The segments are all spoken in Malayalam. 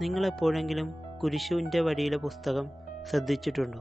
നിങ്ങളെപ്പോഴെങ്കിലും കുരിശുവിന്റെ വഴിയിലെ പുസ്തകം ശ്രദ്ധിച്ചിട്ടുണ്ടോ?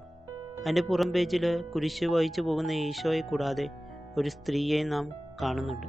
അതിന്റെ പുറം പേജിൽ കുരിശു വഹിച്ചു പോകുന്ന ഈശോയെ കൂടാതെ ഒരു സ്ത്രീയെ നാം കാണുന്നുണ്ട്.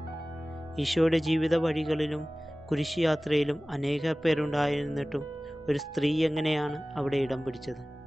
ഈശോയുടെ ജീവിത വഴികളിലും കുരിശ് യാത്രയിലും അനേക പേരുണ്ടായിരുന്നിട്ടും ഒരു സ്ത്രീ എങ്ങനെയാണ് അവിടെ ഇടം പിടിച്ചത്?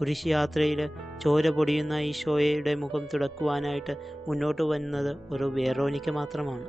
കുരിശ് യാത്രയിൽ ചോര പൊടിയുന്ന ഈശോയുടെ മുഖം തുടക്കുവാനായിട്ട് മുന്നോട്ട് വന്നത് ഒരു വേറോനിക്ക് മാത്രമാണ്.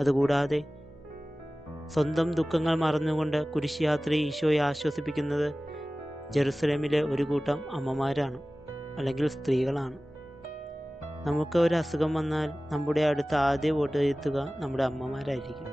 അതുകൂടാതെ സ്വന്തം ദുഃഖങ്ങൾ മറന്നുകൊണ്ട് കുരിശിയാത്രി ഈശോയെ ആശ്വസിപ്പിക്കുന്നത് ജെറുസലേമിലെ ഒരു കൂട്ടം അമ്മമാരാണ് അല്ലെങ്കിൽ സ്ത്രീകളാണ്. നമുക്ക് ഒരു അസുഖം വന്നാൽ നമ്മുടെ അടുത്ത് ആദ്യം വോട്ട് എത്തുക നമ്മുടെ അമ്മമാരായിരിക്കും.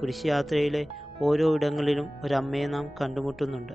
കുരിശിയാത്രയിലെ ഓരോ ഇടങ്ങളിലും ഒരമ്മയെ നാം കണ്ടുമുട്ടുന്നുണ്ട്.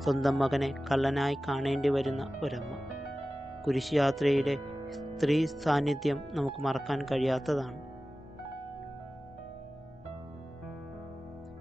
സ്വന്തം മകനെ കള്ളനായി കാണേണ്ടി വരുന്ന ഒരമ്മ. കുരിശിയാത്രയിലെ സ്ത്രീ സാന്നിധ്യം നമുക്ക് മറക്കാൻ കഴിയാത്തതാണ്.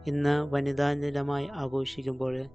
ഇന്ന് വനിതാ ദിനമായി ആഘോഷിക്കുമ്പോൾ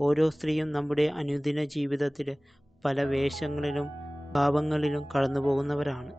ഓരോ സ്ത്രീയും നമ്മുടെ അനുദിന ജീവിതത്തിൽ പല വേഷങ്ങളിലും ഭാവങ്ങളിലും കടന്നു പോകുന്നവരാണ്.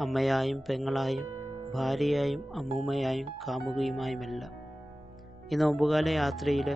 അമ്മയായും പെങ്ങളായും ഭാര്യയായും അമ്മൂമ്മയായും കാമുകയുമായുമെല്ലാം. ഈ നോമ്പുകാല യാത്രയിൽ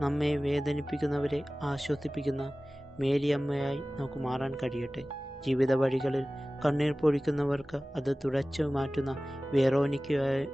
നമ്മെ വേദനിപ്പിക്കുന്നവരെ ആശ്വസിപ്പിക്കുന്ന മേരിയമ്മയായി നമുക്ക് മാറാൻ കഴിയട്ടെ. ജീവിത വഴികളിൽ കണ്ണീർ പൊഴിക്കുന്നവർക്ക് അത് തുടച്ചു മാറ്റുന്ന വേറോനിക്കയായി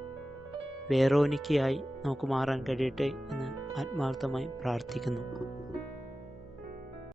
വേറോനിക്കയായി നമുക്ക് മാറാൻ കഴിയട്ടെ എന്ന് ആത്മാർത്ഥമായി പ്രാർത്ഥിക്കുന്നു.